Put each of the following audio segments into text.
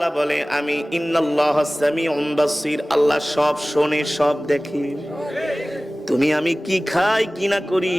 আল্লাহ বলে, আমি ইন্নাল্লাহ সামিউন বাসীর, আল্লাহ সব শোনে, সব দেখে। তুমি আমি কি খাই, কি না করি?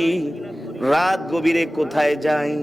রাত গভীরে কোথায় যাই?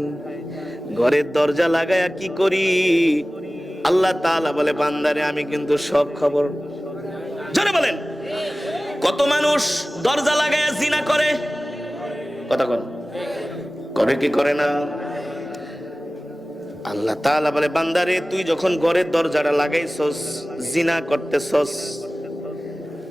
ঘরের দরজা লাগায়া কি করি? আল্লাহ তাআলা বলে, বান্দারে, আমি কিন্তু সব খবর। জোরে বলেন। কত মানুষ দরজা লাগায়া জিনা করে? কথা কন। করে কি করে না? আল্লাহ তাআলা বলে, বান্দারে, তুই যখন ঘরের দরজাটা লাগাইছস, জিনা করতেছস,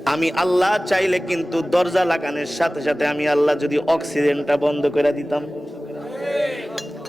আমি আল্লাহ চাইলে কিন্তু দরজা লাগানোর সাথে সাথে আমি আল্লাহ যদি অক্সিজেনটা বন্ধ করে দিতাম।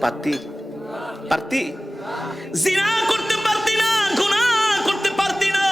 পারতি? পারতি? জিনা করতে পারতি না, গুনাহ করতে পারতি না।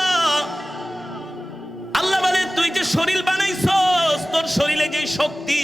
আল্লাহ বলে, তুই যে শরীর বানাইছস, তোর শরীরে যে শক্তি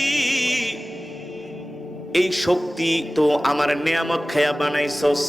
এই শক্তি তো আমার নিয়ামত খায়া বানাইছস।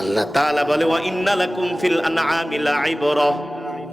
আল্লাহ তাআলা বলে, ওয়া ইন্না লাকুম ফিল আনআমি লাইবরা,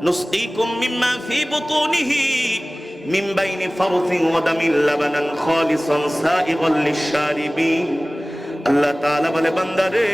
নুসকিকুম মিম্মা ফি বুতুনিহি, মিন বাইনি ফারথিন ওয়া দামিন লাবানান খালিসান সাইগাল লিশারিবিন আল্লাহ তাআলা বলে বান্দারে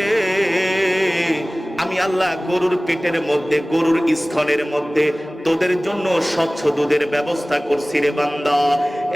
আমি আল্লাহ গরুর পেটের মধ্যে, গরুর স্থলের মধ্যে তোদের জন্য স্বচ্ছ দুধের ব্যবস্থা করছি রে বান্দা।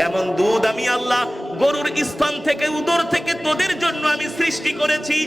এমন দুধ আমি আল্লাহ গরুর স্তন থেকে, উদর থেকে তোদের জন্য আমি সৃষ্টি করেছি,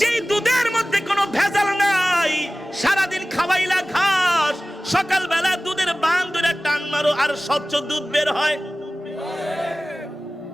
যেই দুধের মধ্যে কোনো ভেজাল নাই। সারাদিন খাওয়াইলা ঘাস, সকালবেলা দুধের বান ধরে টান মারো আর স্বচ্ছ দুধ বের হয়।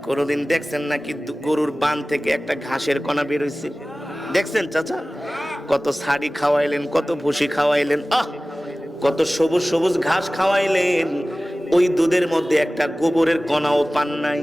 কোনোদিন দেখছেন নাকি গরুর বান থেকে একটা ঘাসের কণা বের হয়েছে দেখছেন, চাচা? কত শাড়ি খাওয়াইলেন, কত ভুসি খাওয়াইলেন, আহ! কত সবুজ সবুজ ঘাস খাওয়াইলেন। ওই দুধের মধ্যে একটা গোবরের কণাও পান নাই,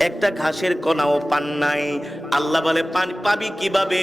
একটা ঘাসের কণাও পান নাই। আল্লাহ বলে পাবি কীভাবে?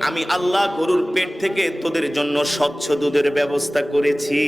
আমি আল্লাহ গরুর পেট থেকে তোদের জন্য স্বচ্ছ দুধের ব্যবস্থা করেছি।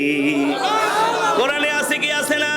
কোরআনে আছে কি, আছে না?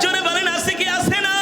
জোরে বলেন, আছে কি, আছে না?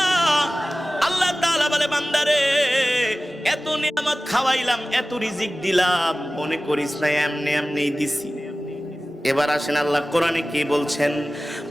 আল্লাহ তাআলা বলে, বান্দারে নিয়ামত খাওয়াইলাম, এত রিজিক দিলাম। মনে করিস না, এমনি এমনি দিছি। এবার আসেন আল্লাহ কোরআনে কি বলছেন?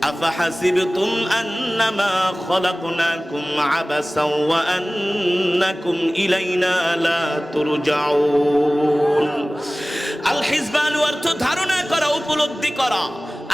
আফা হাসিবতুম আন্নামা খলাকনাকুম আবাসাও ওয়া আন্নাকুম ইলাইনা লা তুরজাউন। আল হিজবান অর্থ ধারণা করা, উপলব্ধি করা।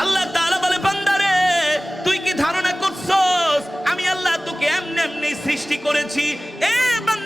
আল্লাহ তাআলা বলে, বান্দারে, তুই কি ধারণা করছস? আমি আল্লাহ তোকে এমনি এমনি সৃষ্টি করেছি। এ বান্দা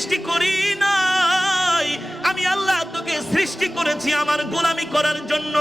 সৃষ্টি করি নাই। আমি আল্লাহ তোকে সৃষ্টি করেছি আমার গোলামি করার জন্য।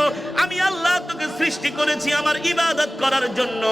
আমি আল্লাহ তোকে সৃষ্টি করেছি আমার ইবাদত করার জন্য।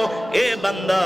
এ বান্দা,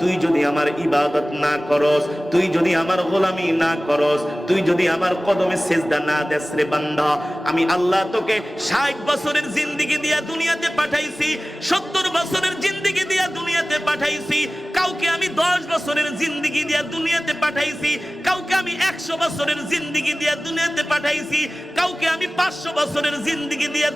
তুই যদি আমার ইবাদত না করস, তুই যদি আমার গোলামি না করস, তুই যদি আমার কদমে সেজদা না দেস রে বান্দা, আমি আল্লাহ তোকে ষাট বছরের জিন্দিগি দিয়া দুনিয়াতে পাঠাইছি, সত্তর বছরের জিন্দিগি দিয়া দুনিয়াতে পাঠাইছি, কাউকে আমি দশ বছরের জিন্দিগি দিয়া দুনিয়াতে পাঠাইছি, কাউকে আমি একশো বছরের জিন্দিগি দিয়া দুনিয়াতে পাঠাইছি, কাউকে আমি পাঁচশো বছরের জিন্দিগি দিয়া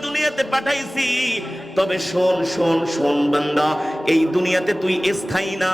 দুনিয়াতে পাঠাইছি। তবে শোন শোন শোন বান্দা, এই দুনিয়াতে তুই স্থায়ী না,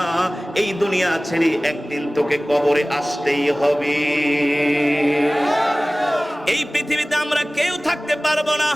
এই দুনিয়া ছেড়ে একদিন তোকে কবরে আসতেই হবে। এই পৃথিবীতে আমরা কেউ থাকতে পারব না।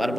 পারব?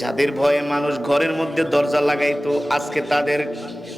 যাদের ভয়ে মানুষ ঘরের মধ্যে দরজা লাগাইতো, আজকে তাদের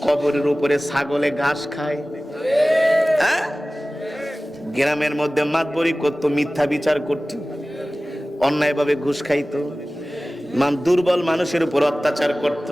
কবরের উপরে ছাগলে ঘাস খায়। হ্যাঁ? গ্রামের মধ্যে মাতবরি করতো, মিথ্যা বিচার করত, অন্যায়ভাবে ঘুষ খাইতো, মান দুর্বল মানুষের উপর অত্যাচার করত।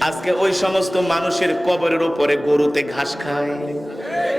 আজকে ওই সমস্ত মানুষের কবরের উপরে গরুতে ঘাস খায়।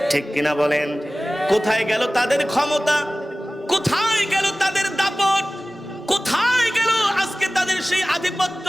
ঠিক কিনা বলেন? কোথায় গেল তাদের ক্ষমতা? কোথায় গেল তাদের দাপট? কোথায় গেল আজকে তাদের সেই আধিপত্য?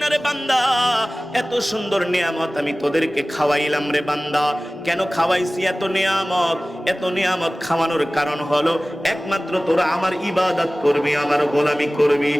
না রে বান্দা, এত সুন্দর নিয়ামত আমি তোদেরকে খাওয়াইলাম রে বান্দা। কেন খাওয়াইছি এত নিয়ামত? এত নিয়ামত খাওয়ানোর কারণ হলো, একমাত্র তোরা আমার ইবাদত করবি, আমার গোলামি করবি।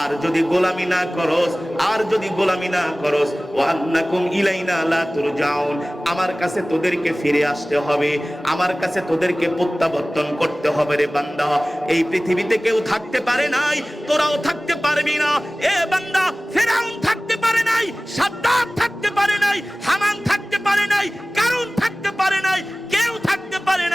আর যদি গোলামি না করস, আর যদি গোলামি না করস ওয়ান্নাকুম ইলাইনা লা তুরজাউন। আমার কাছে তোদেরকে ফিরে আসতে হবে, আমার কাছে তোদেরকে প্রত্যাবর্তন করতে হবে রে বান্দা। এই পৃথিবীতে কেউ থাকতে পারে নাই, তোরাও থাকতে পারবি না। এ বান্দা, ফেরাউন থাকতে পারে নাই, সাদ্দাত থাকতে পারে নাই, হামান থাকতে পারে নাই কারণ থাকতে পারে নাই, কেউ থাকতে পারে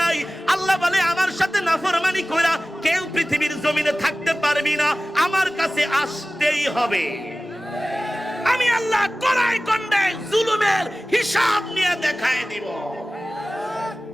নাই। আল্লাহ বলে, আমার সাথে নাফরমানি কইরা কেউ পৃথিবীর জমিনে থাকতে পারবি না, আমার কাছে আসতেই হবে। আমি আল্লাহ কড়াই কন্ডায় জুলুমের হিসাব নিয়ে দেখায় দিব।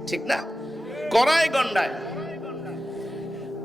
ঠিক না? কড়াই গন্ডায়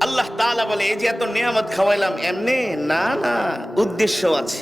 আল্লাহ তাআলা বলে, এই যে এত নিয়ামত খাওয়াইলাম, এমনি না না, উদ্দেশ্য আছে।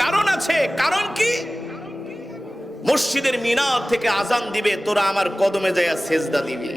কারণ আছে, কারণ কি? মসজিদের মিনার থেকে আজান দিবে, তোরা আমার কদমে যাইয়া সেজদা দিবি।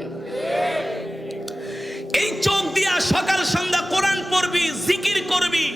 এই চোখ দিয়া সকাল সন্ধ্যা কোরআন পড়বি, জিকির করবি,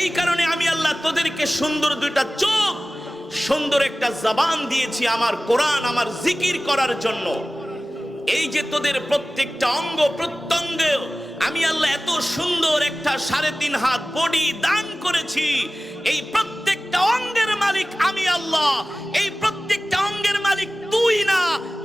এই কারণে আমি আল্লাহ তোদেরকে সুন্দর দুইটা চোখ, সুন্দর একটা জবান দিয়েছি আমার কোরআন, আমার জিকির করার জন্য। এই যে তোদের প্রত্যেকটা অঙ্গ প্রত্যঙ্গ, আমি আল্লাহ এত সুন্দর একটা সাড়ে তিন হাত বডি দান করেছি, এই প্রত্যেকটা অঙ্গের মালিক আমি আল্লাহ। এই প্রত্যেকটা অঙ্গের মালিক তুই না।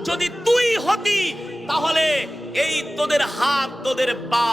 যদি তুই হতি, তাহলে এই তোদের হাত, তোদের পা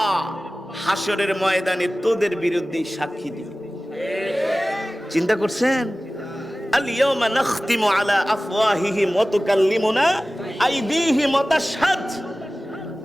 হাসরের ময়দানে তোদের বিরুদ্ধে সাক্ষী দিবে। চিন্তা করছেন? আলিয়ামা নাখতিমু আলা আফওয়াহিহিম ওয়া তুকাল্লিমুনা আইদিহিম ওয়া তাশহাদ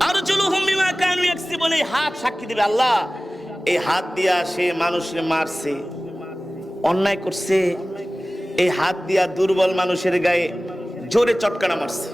আরজুলুহুম বিমা কানু ইয়াকসিবুন। এই হাত সাক্ষী দিবে আল্লাহ। এই হাত দিয়া সে মানুষকে মারছে। অন্যায় করছে, এই হাত দিয়া দুর্বল মানুষের গায়ে জোরে চটকানা মারছে।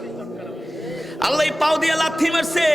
আল্লাহ পাও দিয়া লাথি মারছে,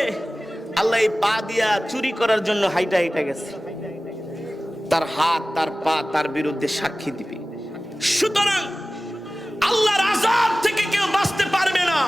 আল্লাহ পা দিয়া চুরি করার জন্য হাইটা হাইটা গেছে। তার হাত, তার পা, তার বিরুদ্ধে সাক্ষী দিবে। সুতরাং আল্লাহর আজাদ থেকে কেউ বাঁচতে পারবে না।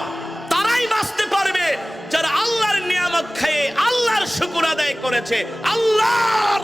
তারাই বাঁচতে পারবে, যারা আল্লাহর নিয়ামত খেয়ে আল্লাহর শুকুর আদায় করেছে, আল্লাহর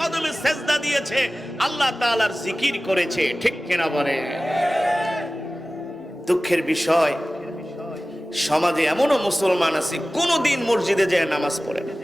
কদমে সেজদা দিয়েছে, আল্লাহ তাআলার জিকির করেছে, ঠিক কিনা বলে? দুঃখের বিষয়, সমাজে এমনও মুসলমান আছে, কোনোদিন মসজিদে যায় নামাজ পড়ে না।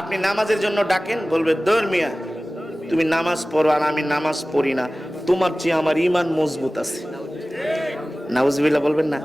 আপনি নামাজের জন্য ডাকেন, বলবে ধর্মিয়া তুমি নামাজ পড়ো আর আমি নামাজ পড়ি না, তোমার চেয়ে আমার ইমান মজবুত আছে। নাউজবিল্লাহ বলবেন না।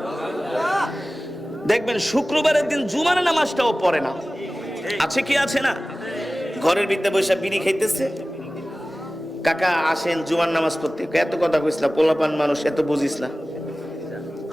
দেখবেন শুক্রবারের দিন জুমার নামাজটাও পড়ে না। আছে কি, আছে না? ঘরের ভিতরে বসে বিড়ি খাইতেছে। কাকা আসেন জুমার নামাজ পড়তে। এত কথা কইসলা পোলাপান মানুষ, এত বুঝিস না।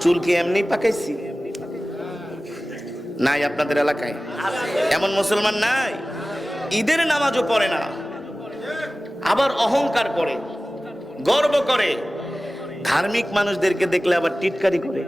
চুল কি এমনি পাকাইছি? নাই আপনাদের এলাকায়। এমন মুসলমান নাই। ঈদের নামাজও পড়ে না। আবার অহংকার করে, গর্ব করে। ধার্মিক মানুষদেরকে দেখলে আবার টিটকারি করে।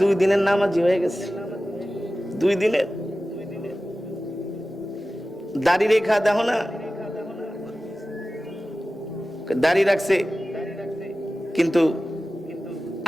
দুই দিনের নামাজি হয়ে গেছে। দুই দিনের? দাড়ি রেখা দেখো না। দাড়ি রাখছে, কিন্তু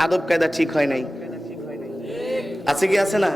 আদব কায়দা ঠিক হয় নাই। আছে কি, আছে না?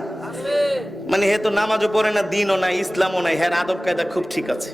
মানে হে তো নামাজও পড়ে না, দিনও নাই, ইসলামও নাই হ্যাঁ আদব কায়দা খুব ঠিক আছে।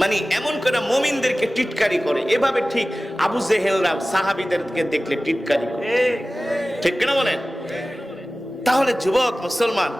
মানে এমন করে মমিনদেরকে টিটকারি করে, এভাবে ঠিক আবু জেহেলরা সাহাবিদেরকে দেখলে টিটকারি করে। ঠিক কিনা বলেন? তাহলে যুবক, মুসলমান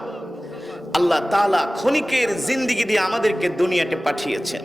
আল্লাহ তাআলা ক্ষণিকের জিন্দিগি দিয়ে আমাদেরকে দুনিয়াতে পাঠিয়েছেন।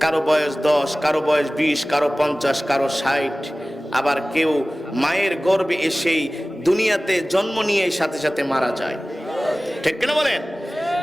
কারও বয়স দশ, কারও বয়স বিশ, কারও পঞ্চাশ, কারও ষাট, আবার কেউ মায়ের গর্ভে এসেই দুনিয়াতে জন্ম নিয়ে সাথে সাথে মারা যায়। ঠিক কিনা বলেন?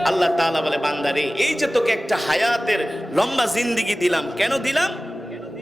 আল্লাহ তাআলা বলে, বান্দারে, এই যে তোকে একটা হায়াতের লম্বা জিন্দিগি দিলাম, কেন দিলাম?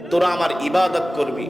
তোরা আমার ইবাদত করবি।